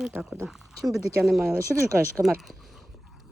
Ну так от. Чим би дитя не мало? Що ти шукаєш, комар?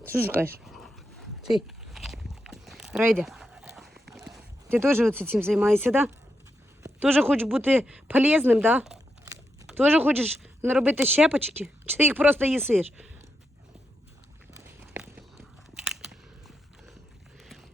Що шукаєш? Ти. Рейдя. Ти теж оце цим займаєшся, да? Теж хочеш бути полезним, да? Теж хочеш наробити щепочки? Чи ти їх просто їсиш?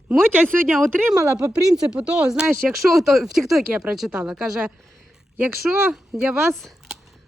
Мотя сьогодні отримала по принципу того, знаєш, якщо то в Тіктокі я прочитала, каже, якщо я вас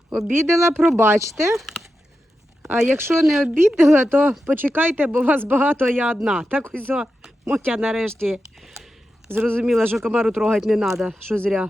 обідала, пробачте. А якщо не обідала, то почекайте, бо вас багато, а я одна. Так ось Мотя нарешті зрозуміла, що комару трогати не треба, що зря.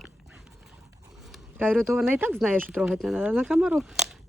Кажу, то вона і так знає, що трогати не треба. На камеру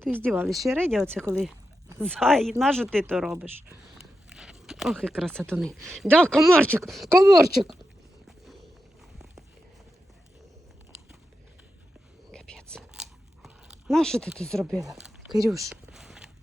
то здівали. Ще редя оце коли. Зай, на що ти то робиш? Ох, і красотуни. Да, комарчик, комарчик. Капець. На що ти тут зробила, Кирюш?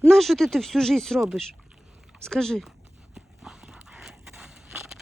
На що ти тут всю жизнь робиш? Скажи.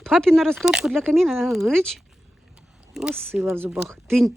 Папі на розтопку для каміна. Гич. О, сила в зубах. Тинь.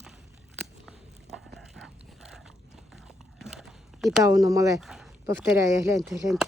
І та воно мале повторяє, гляньте, гляньте.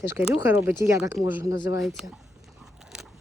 Це ж Карюха робить, і я так можу, називається.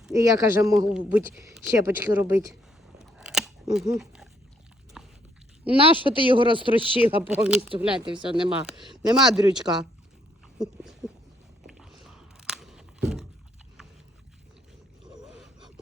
І я, каже, можу бути щепочки робити. Угу. Нащо ти його розтрощила повністю? Гляньте, все, нема. Нема дрючка.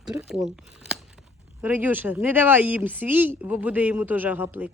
Прикол. Радюша, не давай їм свій, бо буде йому теж гаплик.